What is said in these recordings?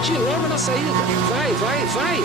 Competir logo na saída. Vai, vai, vai.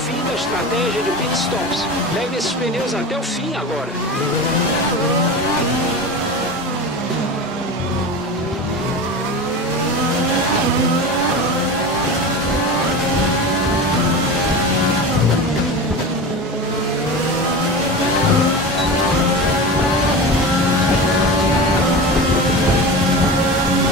Fim da estratégia de pit stops. Leve esses pneus até o fim agora.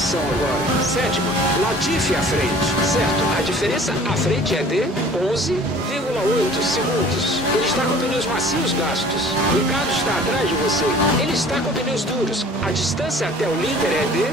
Posição agora. Sétima. Latifi à frente. Certo. A diferença à frente é de 11,8 segundos. Ele está com pneus macios gastos. Ricardo está atrás de você. Ele está com pneus duros. A distância até o líder é de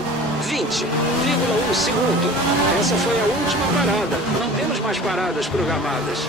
20,1 segundo. Essa foi a última parada. Não temos mais paradas programadas.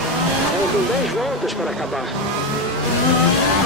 Faltam 10 voltas para acabar.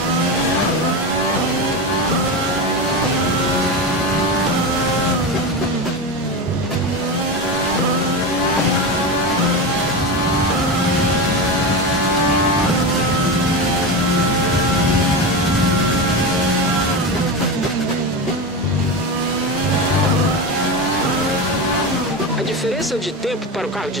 A diferença de tempo para o carro de.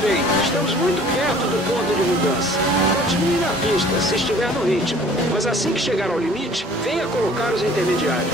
Bem, estamos muito perto do ponto de mudança. Continue na pista, se estiver no ritmo. Mas assim que chegar ao limite, venha colocar os intermediários.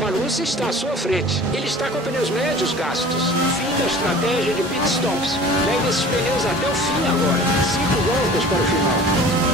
Magnussen está à sua frente. Ele está com pneus médios gastos. Fim da estratégia de pit stops. Leve esses pneus até o fim agora. Cinco voltas para o final.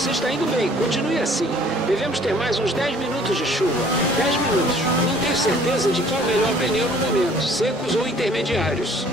Você está indo bem, continue assim. Devemos ter mais uns 10 minutos de chuva. 10 minutos. Não tenho certeza de qual é o melhor pneu no momento, secos ou intermediários.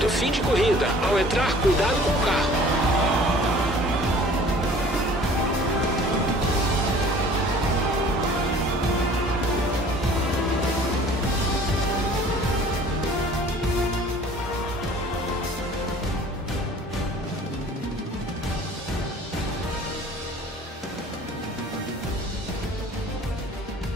Do fim de corrida. Ao entrar, cuidado com o carro.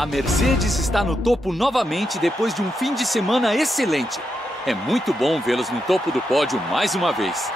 A Mercedes está no topo novamente depois de um fim de semana excelente. É muito bom vê-los no topo do pódio mais uma vez.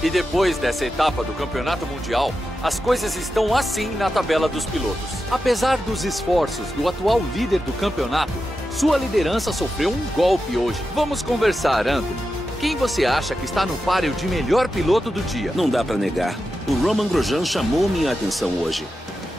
E depois dessa etapa do Campeonato Mundial, as coisas estão assim na tabela dos pilotos. Apesar dos esforços do atual líder do campeonato, sua liderança sofreu um golpe hoje. Vamos conversar, Anthony. Quem você acha que está no páreo de melhor piloto do dia? Não dá para negar. O Roman Grosjean chamou minha atenção hoje.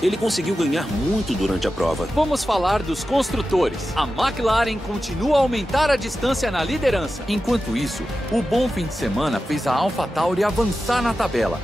Ele conseguiu ganhar muito durante a prova. Vamos falar dos construtores. A McLaren continua a aumentar a distância na liderança. Enquanto isso, o bom fim de semana fez a AlphaTauri avançar na tabela.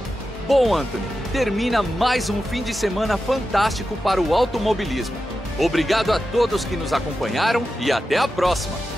Bom, Anthony, termina mais um fim de semana fantástico para o automobilismo. Obrigado a todos que nos acompanharam e até a próxima!